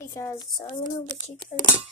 Hey guys, so I'm gonna let you guys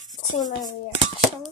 see my reaction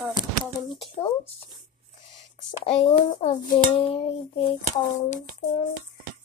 of Halloween Kills. Cause I am a very big Halloween fan.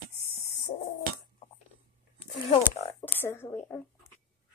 So hold on, this is weird.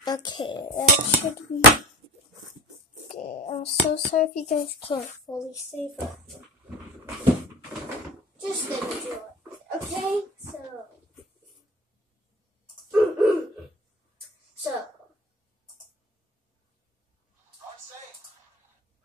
Okay, that should be okay. I'm so sorry if you guys can't fully save it. Just do it. Okay, so so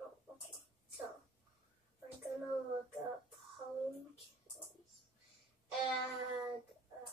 oh, okay, so we're gonna look up Halloween kills and uh,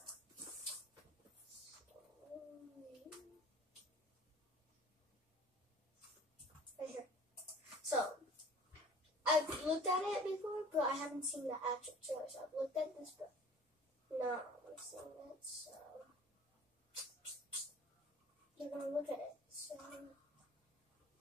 right here. So I've looked at it before, but I haven't seen the actual trailer. So I've looked at this, but no, I've seen it. So you're gonna look at it. So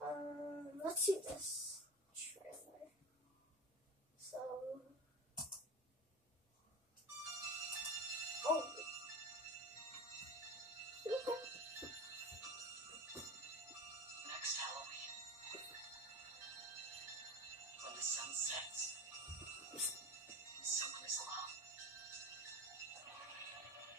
um, let's see this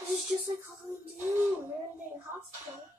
This is just like Halloween 2. We're in a hospital.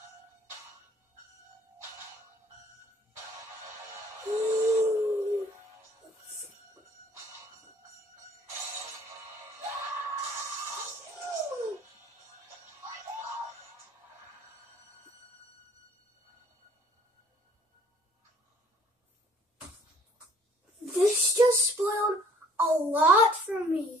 Lot for me.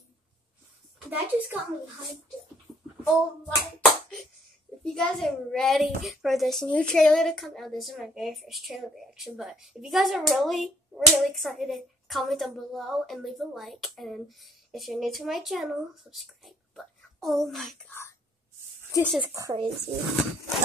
That just got me hyped up. Oh my god. If you guys are ready for this new trailer to come out, this is my very first trailer reaction. But if you guys are really, really excited, comment down below and leave a like. And if you're new to my channel, subscribe. But oh my god. This is crazy.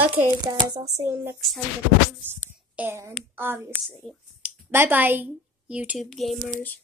Okay, guys, I'll see you next time videos. And obviously, bye bye, YouTube gamers.